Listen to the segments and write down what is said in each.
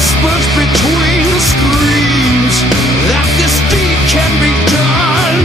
whispers between screams that this deed can be done.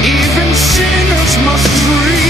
Even sinners must dream.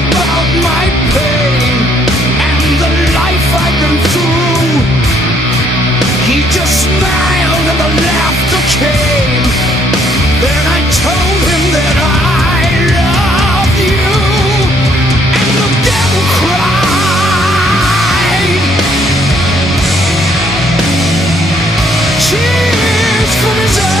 die